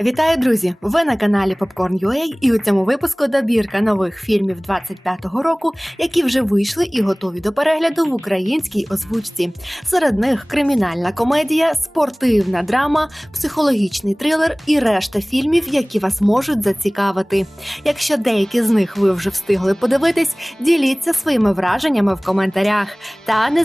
Вітаю, друзі! Ви на каналі Popcorn.ua і у цьому випуску добірка нових фільмів 25-го року, які вже вийшли і готові до перегляду в українській озвучці. Серед них кримінальна комедія, спортивна драма, психологічний трилер і решта фільмів, які вас можуть зацікавити. Якщо деякі з них ви вже встигли подивитись, діліться своїми враженнями в коментарях. Та не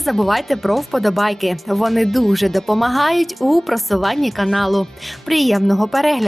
забувайте про вподобайки. Вони дуже допомагають у просуванні каналу. Приємного перегляду!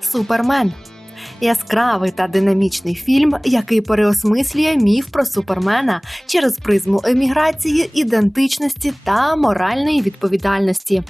Супермен. Яскравий та динамічний фільм, який переосмислює міф про супермена через призму еміграції, ідентичності та моральної відповідальності.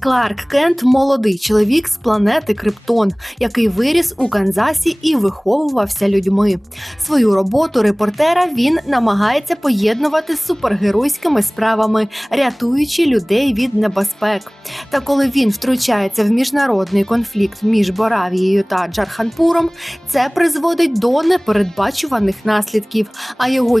Кларк Кент молодий чоловік з планети Криптон, який виріс у Канзасі і виховувався людьми. Свою роботу репортера він намагається поєднувати з супергеройськими справами, рятуючи людей від небезпек. Та коли він втручається в міжнародний конфлікт між Боравією та Джарханпуром, це призводить до непередбачуваних наслідків, а його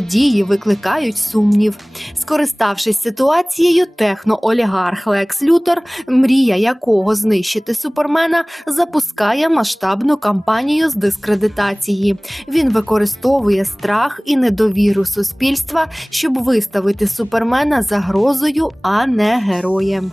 дії викликають сумнів. Скориставшись ситуацією, техноолігарх Лекс Лютер, мрія якого знищити супермена, запускає масштабну кампанію з дискредитації. Він використовує страх і недовіру суспільства, щоб виставити супермена загрозою, а не героєм.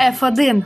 F1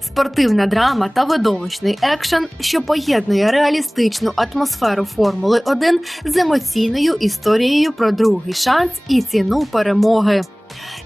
спортивна драма та видовищний екшен, що поєднує реалістичну атмосферу Формули 1 з емоційною історією про другий шанс і ціну перемоги.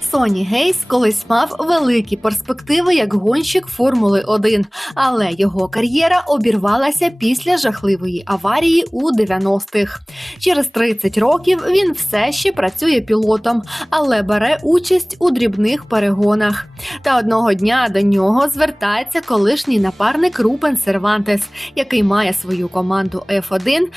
Соні Гейс колись мав великі перспективи як гонщик Формули 1, але його кар'єра обірвалася після жахливої аварії у 90-х. Через 30 років він все ще працює пілотом, але бере участь у дрібних перегонах. Та одного дня до нього звертається колишній напарник Рупен Сервантес, який має свою команду F1,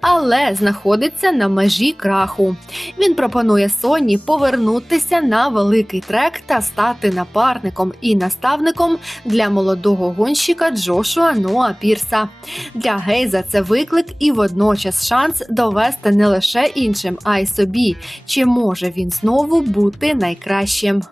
але знаходиться на межі краху. Він пропонує Соні повернутися на великий трек та стати напарником і наставником для молодого гонщика Джошуа Ноа Пірса. Для Гейза це виклик і водночас шанс довести не лише іншим, а й собі, чи може він знову бути найкращим.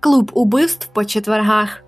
Клуб убивств по четвергах.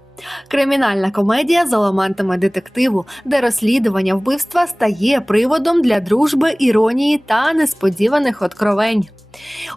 Кримінальна комедія з елементами детективу, де розслідування вбивства стає приводом для дружби, іронії та несподіваних откровень.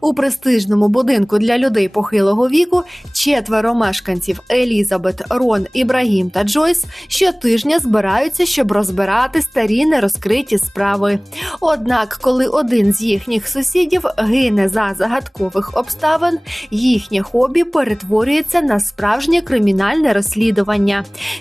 У престижному будинку для людей похилого віку четверо мешканців Елізабет, Рон, Ібрагім та Джойс щотижня збираються, щоб розбирати старі нерозкриті справи. Однак, коли один з їхніх сусідів гине за загадкових обставин, їхнє хобі перетворюється на справжнє кримінальне розслідування.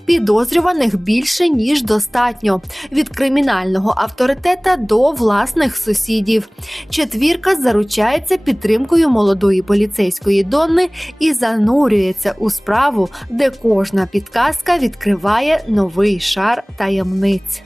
Підозрюваних більше ніж достатньо від кримінального авторитета до власних сусідів. Четвірка заручається підтримкою молодої поліцейської Донни і занурюється у справу, де кожна підказка відкриває новий шар таємниць.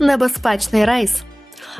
Небезпечний рейс.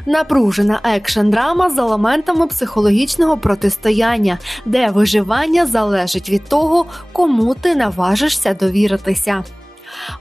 Напружена екшн драма з елементами психологічного протистояння, де виживання залежить від того, кому ти наважишся довіритися.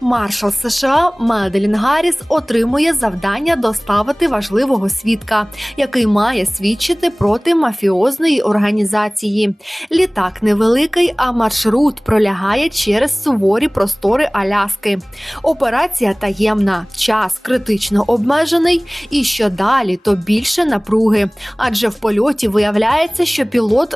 Маршал США Меделін Гарріс отримує завдання доставити важливого свідка, який має свідчити проти мафіозної організації. Літак невеликий, а маршрут пролягає через суворі простори Аляски. Операція таємна, час критично обмежений, і що далі, то більше напруги. Адже в польоті виявляється, що пілот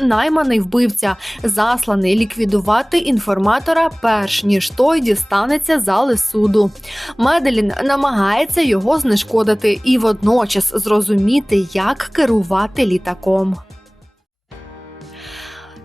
найманий вбивця, засланий ліквідувати інформатора, перш ніж той дістанеться з'являється зали суду. Меделін намагається його знешкодити і водночас зрозуміти, як керувати літаком.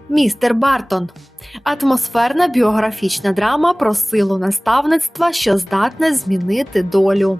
Містер Бартон атмосферна біографічна драма про силу наставництва, що здатне змінити долю.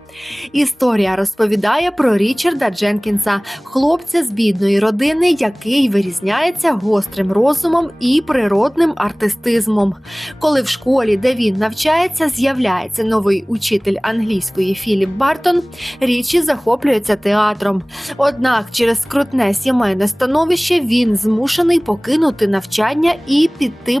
Історія розповідає про Річарда Дженкінса, хлопця з бідної родини, який вирізняється гострим розумом і природним артистизмом. Коли в школі, де він навчається, з'являється новий учитель англійської Філіп Бартон, річі захоплюється театром. Однак через скрутне сімейне становище він змушений покинути навчання і піти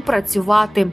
працювати.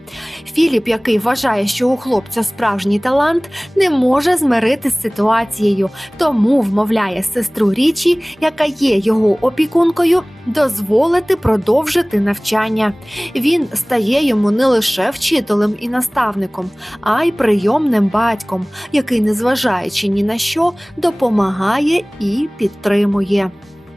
Філіп, який вважає, що у хлопця справжній талант, не може змиритися ситуацією, тому вмовляє сестру Річі, яка є його опікункою, дозволити продовжити навчання. Він стає йому не лише вчителем і наставником, а й прийомним батьком, який, незважаючи ні на що, допомагає і підтримує.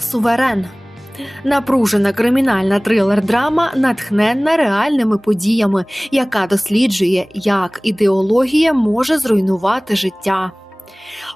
Суверен Напружена кримінальна трилер-драма, натхненна реальними подіями, яка досліджує, як ідеологія може зруйнувати життя.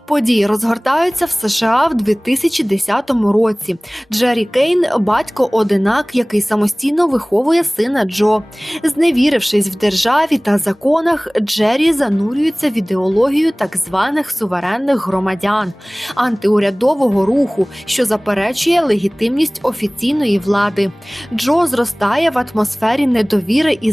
Події розгортаються в США в 2010 році. Джері Кейн батько одинак, який самостійно виховує сина Джо. Зневірившись в державі та законах, Джері занурюється в ідеологію так званих суверенних громадян, антиурядового руху, що заперечує легітимність офіційної влади. Джо зростає в атмосфері недовіри і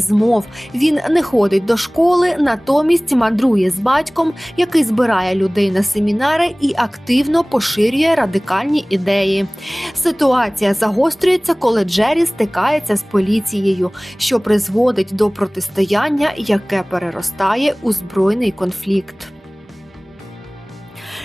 змов. Він не ходить до школи, натомість мандрує з батьком, який збирає людей на семінари і активно поширює радикальні ідеї. Ситуація загострюється, коли Джері стикається з поліцією, що призводить до протистояння, яке переростає у збройний конфлікт.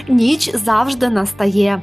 Ніч завжди настає.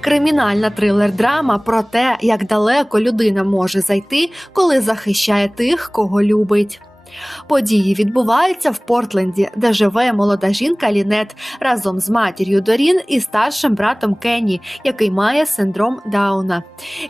Кримінальна трилер-драма про те, як далеко людина може зайти, коли захищає тих, кого любить. Події відбуваються в Портленді, де живе молода жінка Лінет разом з матір'ю Дорін і старшим братом Кенні, який має синдром Дауна.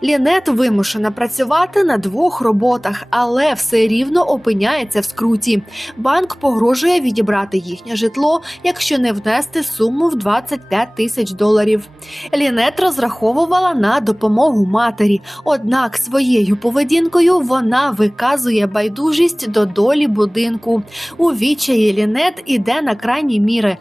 Лінет вимушена працювати на двох роботах, але все рівно опиняється в скруті. Банк погрожує відібрати їхнє житло, якщо не внести суму в 25 тисяч доларів. Лінет розраховувала на допомогу матері, однак своєю поведінкою вона виказує байдужість до долі будинку. У відчаї Лінет іде на крайні міри,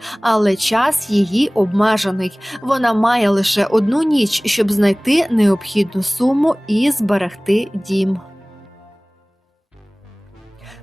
але час її обмежений. Вона має лише одну ніч, щоб знайти необхідну суму і зберегти дім.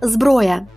Зброя.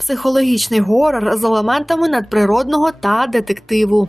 Психологічний горор з елементами надприродного та детективу.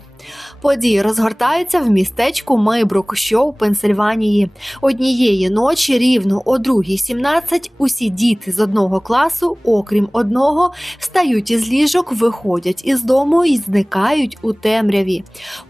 Події розгортаються в містечку Мейбрук, що у Пенсильванії. Однієї ночі рівно о 2.17 усі діти з одного класу, окрім одного, встають із ліжок, виходять із дому і зникають у темряві.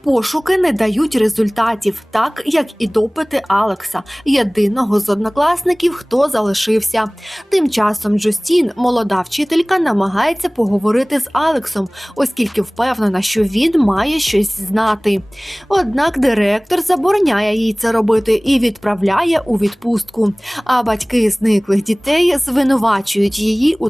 Пошуки не дають результатів, так як і допити Алекса, єдиного з однокласників, хто залишився. Тим часом Джустін, молода вчителька, намагається поговорити з Алексом, оскільки впевнена, що він має щось знати. Однак директор забороняє їй це робити і відправляє у відпустку. А батьки зниклих дітей звинувачують її у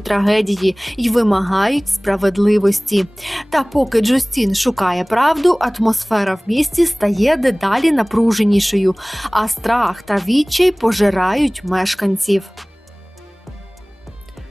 трагедії і вимагають справедливості. Та поки Джустін шукає правду, атмосфера в місті стає дедалі напруженішою, а страх та відчай пожирають мешканців.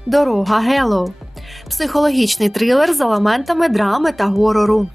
Дорога Геллоу психологічний трилер з елементами драми та горору.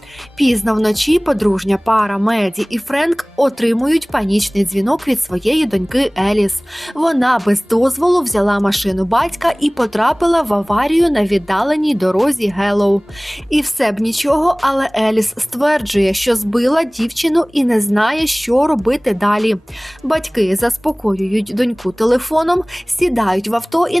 Пізно вночі подружня пара Меді і Френк отримують панічний дзвінок від своєї доньки Еліс. Вона без дозволу взяла машину батька і потрапила в аварію на віддаленій дорозі Геллоу. І все б нічого, але Еліс стверджує, що збила дівчину і не знає, що робити далі. Батьки заспокоюють доньку телефоном, сідають в авто і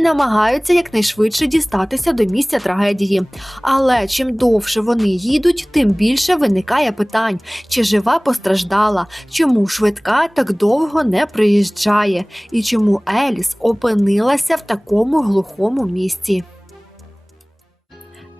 намагаються якнайшвидше дістатися до місця трагедії. Але чим довше вони їдуть, тим більше більше виникає питань, чи жива постраждала, чому швидка так довго не приїжджає, і чому Еліс опинилася в такому глухому місці.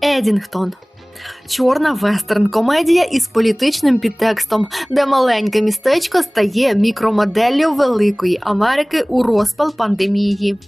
Едінгтон Чорна вестерн-комедія із політичним підтекстом, де маленьке містечко стає мікромоделлю Великої Америки у розпал пандемії.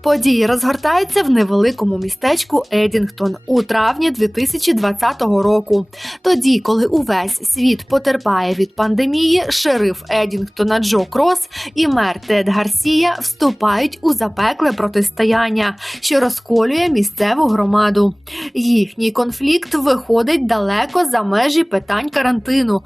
Події розгортаються в невеликому містечку Едінгтон у травні 2020 року. Тоді, коли увесь світ потерпає від пандемії, шериф Едінгтона Джо Крос і мер Тед Гарсія вступають у запекле протистояння, що розколює місцеву громаду. Їхній конфлікт виходить далеко за межі питань карантину,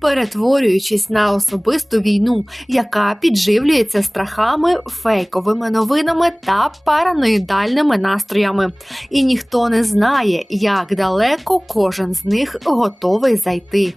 перетворюючись на особисту війну, яка підживлюється страхами, фейковими новинами та параноїдальними настроями, і ніхто не знає, як далеко кожен з них готовий зайти.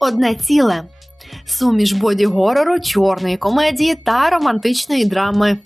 Одне ціле суміш боді горору, чорної комедії та романтичної драми.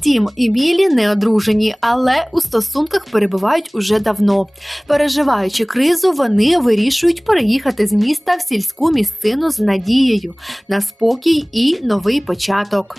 Тім і Мілі не одружені, але у стосунках перебувають уже давно. Переживаючи кризу, вони вирішують переїхати з міста в сільську місцину з надією на спокій і новий початок.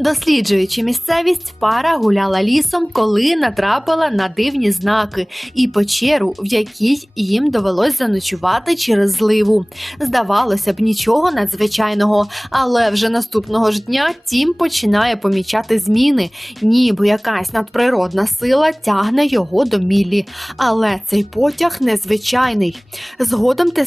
Досліджуючи місцевість, пара гуляла лісом, коли натрапила на дивні знаки і печеру, в якій їм довелось заночувати через зливу. Здавалося б, нічого надзвичайного, але вже наступного ж дня Тім починає помічати зміни, ніби якась надприродна сила тягне його до Міллі. Але цей потяг незвичайний. Згодом те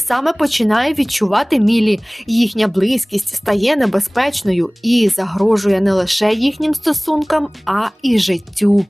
саме починає відчувати Мілі. Їхня близькість стає небезпечною і загрожує не лише їхнім стосункам, а і життю.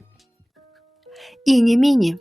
Іні Міні.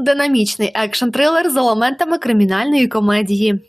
Динамічний екшн-трилер з елементами кримінальної комедії.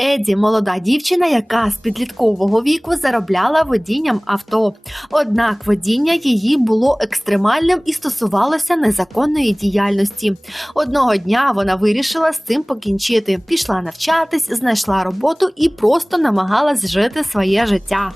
Еді молода дівчина, яка з підліткового віку заробляла водінням авто. Однак водіння її було екстремальним і стосувалося незаконної діяльності. Одного дня вона вирішила з цим покінчити. Пішла навчатись, знайшла роботу і просто намагалась жити своє життя.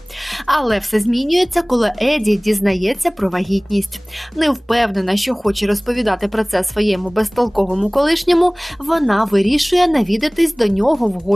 Але все змінюється, коли Еді дізнається про вагітність. Не впевнена, що хоче розповідати про це своєму безтолковому колишньому. Вона вирішує навідатись до нього в гості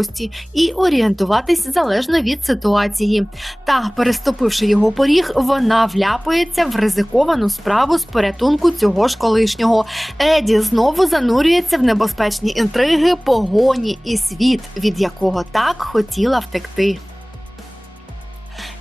і орієнтуватись залежно від ситуації. Та, переступивши його поріг, вона вляпується в ризиковану справу з порятунку цього ж колишнього. Еді знову занурюється в небезпечні інтриги, погоні і світ, від якого так хотіла втекти.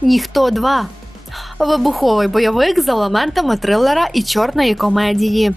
Ніхто два. Вибуховий бойовик з елементами трилера і чорної комедії.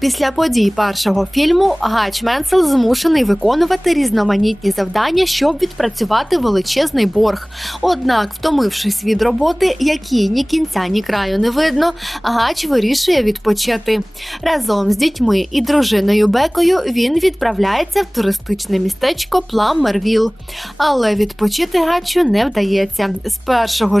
Після подій першого фільму Гач Менсел змушений виконувати різноманітні завдання, щоб відпрацювати величезний борг. Однак, втомившись від роботи, якій ні кінця, ні краю не видно, Гач вирішує відпочити. Разом з дітьми і дружиною Бекою він відправляється в туристичне містечко Пламмервіл. Але відпочити Гачу не вдається. З першого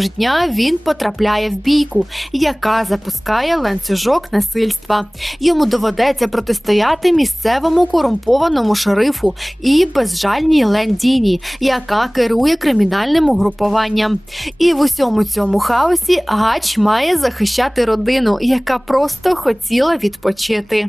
ж дня він потрапляє в бійку, яка запускає ланцюжок насильства. Йому доведеться протистояти місцевому корумпованому шерифу і безжальній Лендіні, яка керує кримінальним угрупуванням. І в усьому цьому хаосі Гач має захищати родину, яка просто хотіла відпочити.